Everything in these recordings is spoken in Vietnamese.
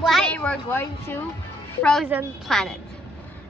today we're going to Frozen Planet.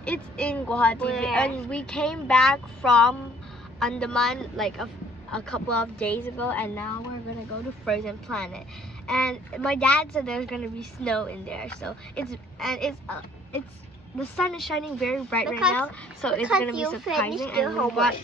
It's in Guwahati Where? and we came back from Andaman like a, a couple of days ago and now we're gonna go to Frozen Planet. And my dad said there's gonna be snow in there, so it's and it's uh, it's the sun is shining very bright right now, so it's because gonna be surprising. And we bought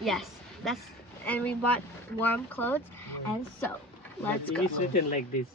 yes, that's and we bought warm clothes and so let's But go. It's written like this.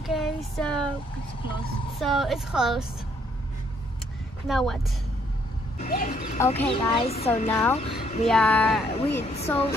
Okay, so it's closed. So it's closed. Now what? Okay, guys. So now we are we so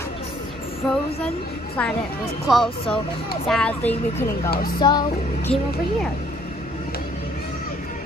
Frozen Planet was closed, so sadly we couldn't go. So we came over here.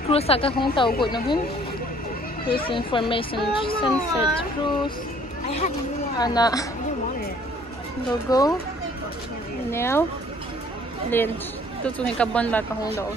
cruise sa ka hong tàu của cruise information oh, sunset cruise I had no ana uh, I didn't want it. logo now lens tu sungai kabon lah kau hong dah.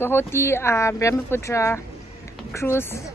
Kau hoti ah Brahmaputra cruise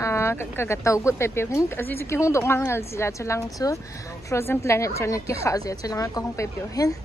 ah kau tahu gua pepe hong kasi tu kau hong dok ngan ngan sih aja langsung frozen planet tu ni kau hazi aja langsung kau hong pepe hong.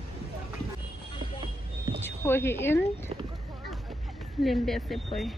Cui in lembek sepoi.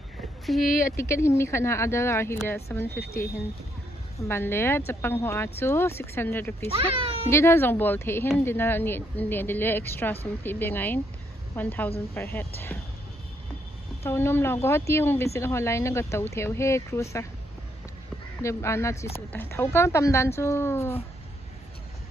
Si tiket himi kena ha ada lah hilah seven fifty hong. Ban le chapang ho a chu 600 rupees dinner zong bol the hin dinner ni ni đi lấy extra xem pi bengain, 1000 per head. Tàu nôm lo go ti hong visit ho lai na ga tàu theo he cruise a. Le ana chi su ta. Thau kang tam dan chu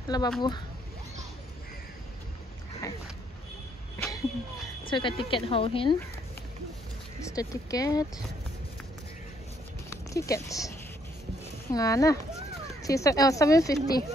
la babu hai. Chơi cái ticket hồ hin. It's the ticket. Tickets. Nga na. Si sa oh, 750.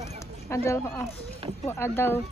Adult uh, for adult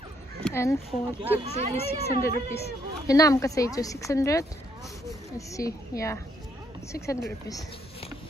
and for kids it is 600 rupees. Hinam kasi ito 600. Let's see. Yeah. 600 rupees.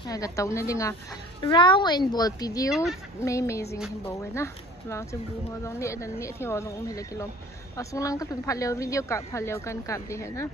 Ay, gataw na din nga. Round in ball video. May amazing hibaw eh, na. Round sa buho lang ni dan ni thiyo lang umhila kilom. Pasong lang ka pin phalew video ka phalew kan kap di eh, na.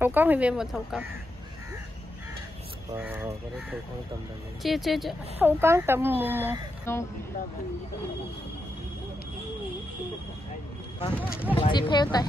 Thấu con thì về một thấu con Ờ, có đấy tôi không tầm bằng này. Chia chia chị chị con tầm mù mù Không. Chị theo tay.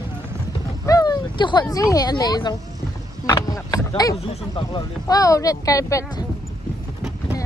Cái hộn gì nhẹ lệ rằng ngập Wow, red carpet.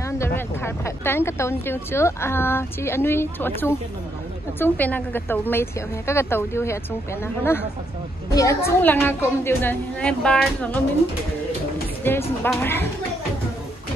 On the red carpet. Tan cái tàu điều chứ À chị anh nuôi chỗ chung chung bên là cái tàu mấy thiệu hè cái tàu điều hè chung bên là nó thì chung là ngang cũng điều này bar, rồi nó mình there's bar.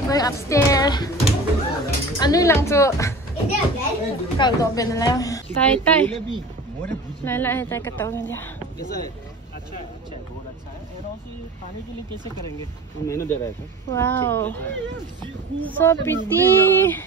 Going upstairs. Ano lang to? Kau tak open lah. Tai tai. Lai lai tai tai katong dia. Wow. So pretty.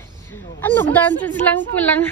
Anong dance lang pulang?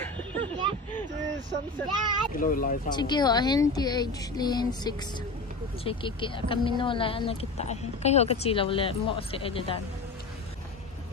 Chiki ho, hindi age lian 6. Sige ki kamino la ana kita ahin. Kayo ka chilaw le mo si edadan.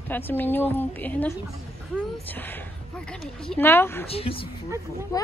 Ka sa menu hong pi na. We're gonna eat. Now. Wow,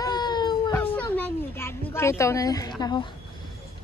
What's wow. the menu, Dad? We got Okay, to na na ho.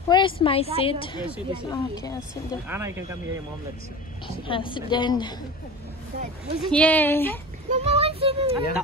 Where's my seat? Okay, I'll sit there. Anna you can come here mom let's see I'll sit there. and- it? Yay! Mama wants to do yeah.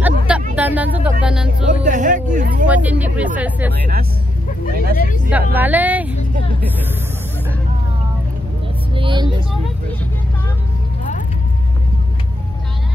Adap Dandan tu kat dandan tu. 14 degrees Celsius. Minus. Minus. Tak balik. Jocelyn.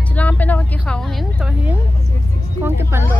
Silahkan pindah ke kau hin, tu hin. Ke pandu.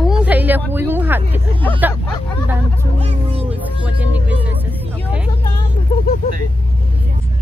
Aku tak. Tak. Dan tu. 14 degree Celsius. Okay.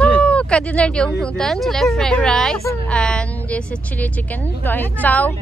Oh, Kadina dia untuk tan, jelek fried rice and chicken this is chili chicken. Rồi sau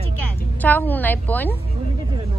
sau hung này bốn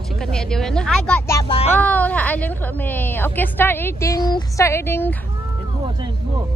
chicken này điều này I got that one oh là I didn't click me okay start eating start eating.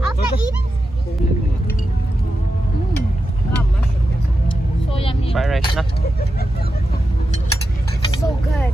After eating mm. so yummy fried rice nah so good.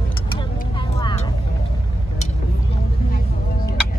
Wow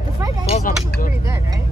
the fried rice is also pretty good right?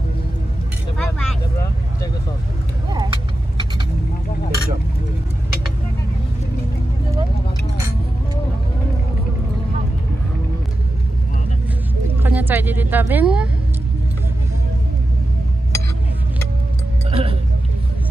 Fried rice check this out yeah. Con nhà job đi try dito tabin.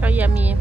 So yummy.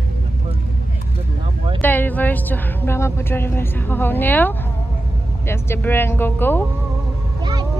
Diverse to Brahmaputra Diverse Oh, now. There's the brand Gogo.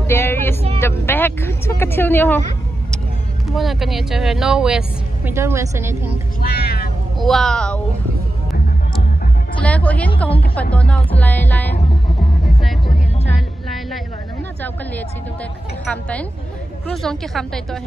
There is the back Look at you here. What are you doing? No waste. We don't waste anything. Wow. Wow. Lại có hiến có không kịp phần đó nào lại lại lại có hiến trai lại lại vậy nó nó giao cái liệt chỉ được cái khám tay cruise giống cái khám tay tôi.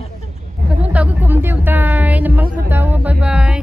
Cái chúng tao cái cùng tiêu tai, nó mong tao, bye bye.